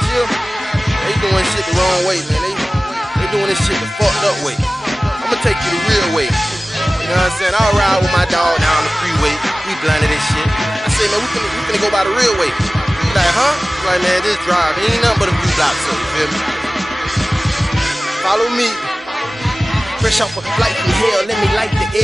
out they doing shit the wrong way, man. They they doing this shit the fucked up way. I'ma take you the real way. You know what I'm saying? I'll ride with my dog down the freeway. We blinded this shit. I say, man, we finna, we finna go by the real way. You like, huh? Like, man, this drive ain't nothing but a few blocks, so you feel me? Follow me. Fresh off a flight from hell, let me light the L.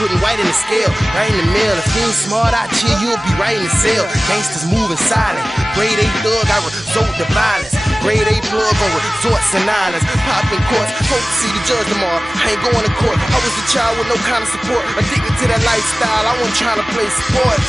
Putting white in the scale, right in the middle. If you ain't smart out here, you'll be right in the cell. Gangsters moving silent. Grade A thug, I resort to violence. Grade A plug on resorts and islands. Popping courts, hope to see the judge tomorrow. I ain't going to court. I was a child with no kind of support. Addicted to that lifestyle, I wasn't trying to play sports.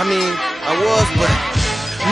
I mean, I was, but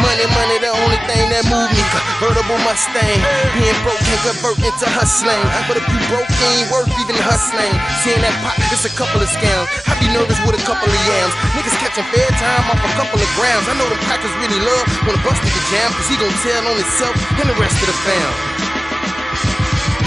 Money, money, the only thing that move me. Convertible Mustang. Being broke can convert into hustling. But if you broke, you ain't worth even hustling. Seeing that pot, it's a couple of scams. I be nervous with a couple of yams. Niggas catching fair time off a couple of grams. I know the packers really love when a bust nigga jam. Cause he gon' tell on himself and the rest of the fam.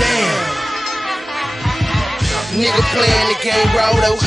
Damn. Nigga playing the game though.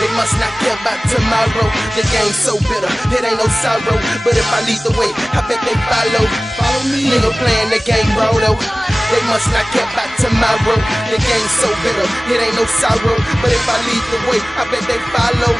They must not care about tomorrow. The game's so bitter, it ain't no sorrow. But if I lead the way, I bet they follow. Follow me. Nigga playing the game raw though. They must not care about tomorrow. The game's so bitter, it ain't no sorrow. But if I lead the way, I bet they follow.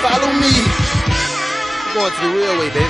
Follow me. Going to the real way, baby.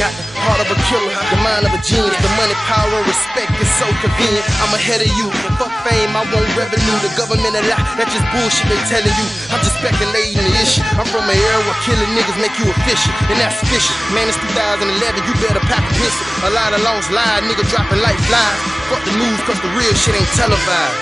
Got the heart of a killer, the mind of a genius, the money, power, respect is so convenient. I'm ahead of you. Fuck fame, I want revenue. The government a lie, that's just bullshit they telling you. I'm just speculating the issue. I'm from an era where killing niggas make you efficient, and that's fishy. Man, it's 2011, you better pack a pistol. A lot of lost lives, nigga dropping flies. Fuck the news, cause the real shit ain't televised.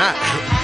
Not.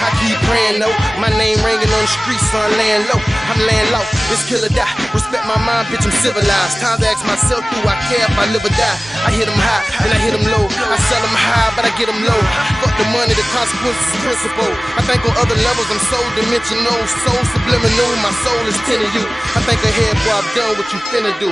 I keep praying though, my name ringing on the streets, so I'm laying low. I'm laying low, this killer die. Respect my mind, bitch, I'm civilized. Times I ask myself, do I care if I live or die? I hit them high, then I hit them low. I sell them high, but I get them low. Fuck the money, the consequences is principle. I think on other levels, I'm so dimensional, so subliminal. My soul is tending you. I think ahead, boy, I've done what you finna do.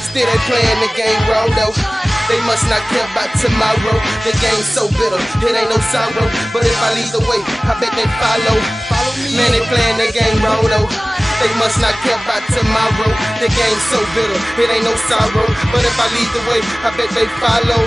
Still they playing the game though. They must not care about tomorrow. The game's so bitter, it ain't no sorrow. But if I lead the way, I bet they follow. Follow me. Man, they playing the game though. They must not care about tomorrow. The game's so bitter, it ain't no sorrow. But if I lead the way, I bet they follow.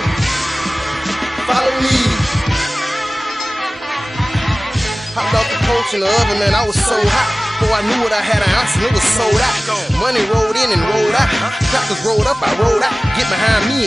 Follow me. Hopped off the coach in the oven, man, I was so hot. Before I knew what I had an ounce and it was sold out. Money rolled in and rolled out. Crackers rolled up, I rolled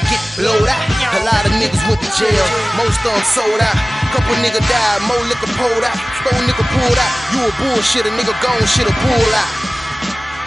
Get blowed out. A lot of niggas went to jail, most of them sold out. Couple nigga died, more liquor pulled out. Stole nigga pulled out. You a bullshit, a nigga gone shit a pull out.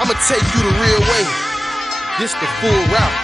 I'ma take you the real way. This the full route.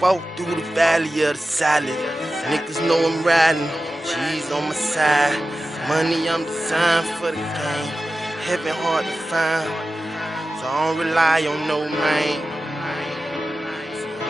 Walk through the valley of the silence. Niggas know I'm riding. G's on my side. Money I'm designed for the game. Heaven hard to find. So I don't rely on no man.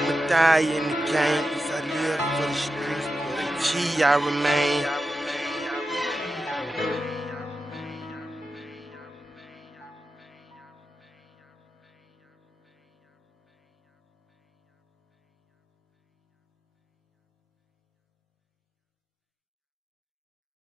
I'ma die in the game. Cause I live for the streets. G I remain.